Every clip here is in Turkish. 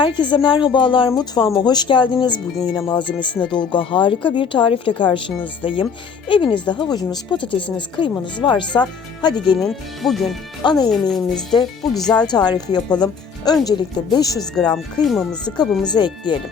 Herkese merhabalar mutfağıma hoş geldiniz. Bugün yine malzemesine dolgu harika bir tarifle karşınızdayım. Evinizde havucunuz, patatesiniz, kıymanız varsa hadi gelin bugün ana yemeğimizde bu güzel tarifi yapalım. Öncelikle 500 gram kıymamızı kabımıza ekleyelim.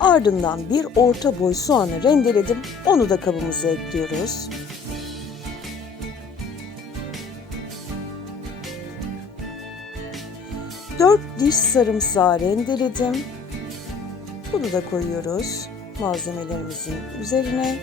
Ardından bir orta boy soğanı rendeledim. Onu da kabımıza ekliyoruz. Dört diş sarımsağı rendeledim. Bunu da koyuyoruz malzemelerimizin üzerine.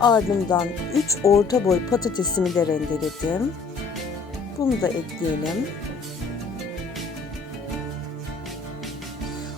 Ardından 3 orta boy patatesimi de rendeledim. Bunu da ekleyelim.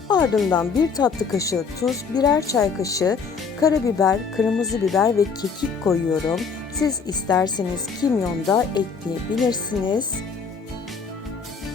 Ardından bir tatlı kaşığı tuz, birer çay kaşığı karabiber, kırmızı biber ve kekik koyuyorum. Siz isterseniz kimyon da ekleyebilirsiniz.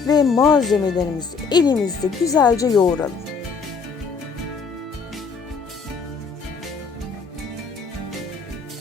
Ve malzemelerimizi elimizde güzelce yoğuralım.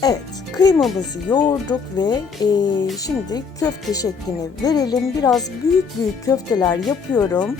Evet, kıymamızı yoğurduk ve e, şimdi köfte şeklini verelim. Biraz büyük büyük köfteler yapıyorum.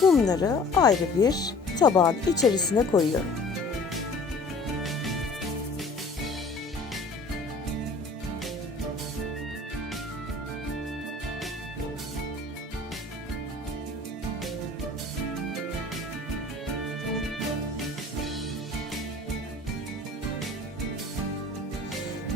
Bunları ayrı bir tabağın içerisine koyuyorum.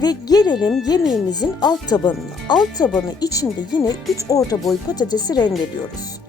Ve gelelim yemeğimizin alt tabanına. Alt tabanı içinde yine 3 orta boy patatesi rendeliyoruz.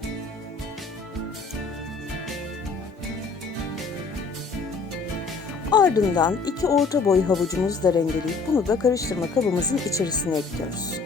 Ardından 2 orta boy havucumuzu da rendeleyip bunu da karıştırma kabımızın içerisine ekliyoruz.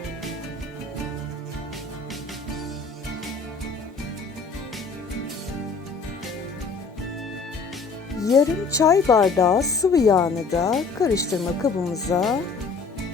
Yarım çay bardağı sıvı yağını da karıştırma kabımıza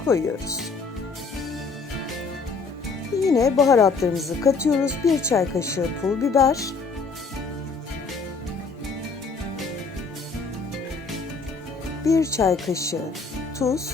koyuyoruz. Yine baharatlarımızı katıyoruz. Bir çay kaşığı pul biber, bir çay kaşığı tuz,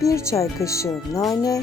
bir çay kaşığı nane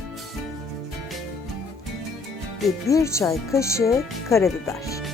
ve bir çay kaşığı karabiber.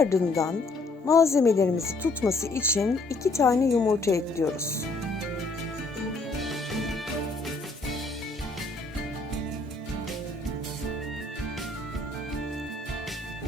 Ardından malzemelerimizi tutması için iki tane yumurta ekliyoruz.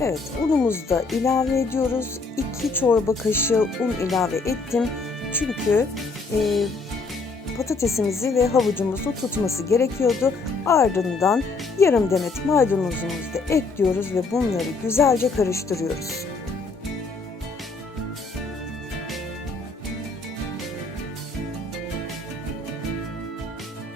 Evet, unumuzu da ilave ediyoruz. 2 çorba kaşığı un ilave ettim. Çünkü e, patatesimizi ve havucumuzu tutması gerekiyordu. Ardından yarım demet maydanozumuzu da ekliyoruz ve bunları güzelce karıştırıyoruz.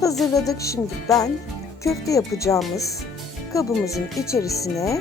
Hazırladık. Şimdi ben köfte yapacağımız kabımızın içerisine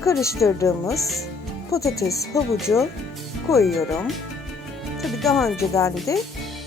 karıştırdığımız patates havucu koyuyorum. Tabi daha önceden de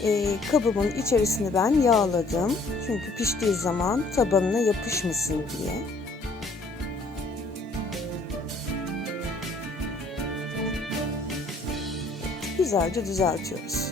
e, kabımın içerisini ben yağladım. Çünkü piştiği zaman tabanına yapışmasın diye. Güzelce düzeltiyoruz.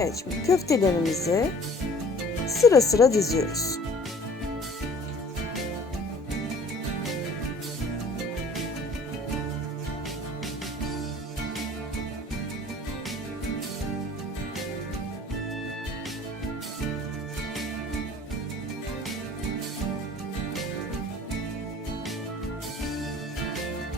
Evet şimdi köftelerimizi sıra sıra diziyoruz.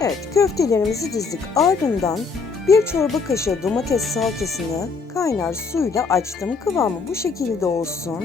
Evet, köftelerimizi dizdik. Ardından bir çorba kaşığı domates salçasını kaynar suyla açtım. Kıvamı bu şekilde olsun.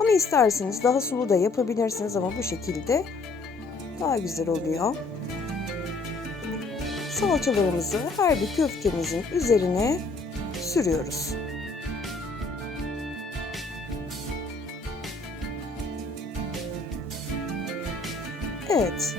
Ama isterseniz daha sulu da yapabilirsiniz ama bu şekilde daha güzel oluyor. Salçalarımızı her bir köftemizin üzerine sürüyoruz. Evet.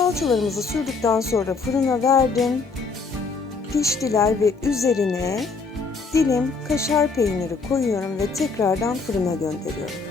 Salçalarımızı sürdükten sonra fırına verdim. Piştiler ve üzerine dilim kaşar peyniri koyuyorum ve tekrardan fırına gönderiyorum.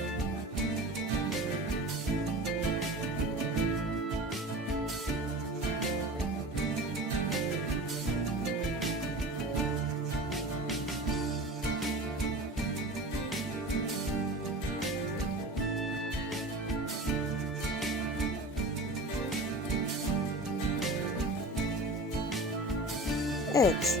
Evet.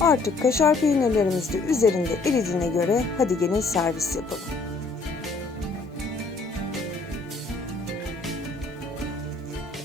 Artık kaşar peynirlerimiz de üzerinde eridiğine göre hadi gelin servis yapalım.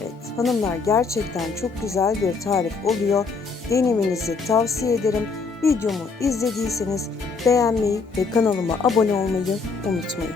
Evet hanımlar gerçekten çok güzel bir tarif oluyor. Denemenizi tavsiye ederim. Videomu izlediyseniz beğenmeyi ve kanalıma abone olmayı unutmayın.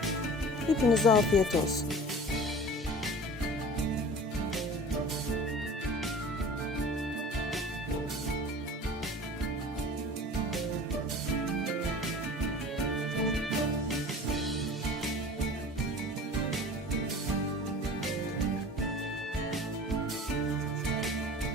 Hepinize afiyet olsun.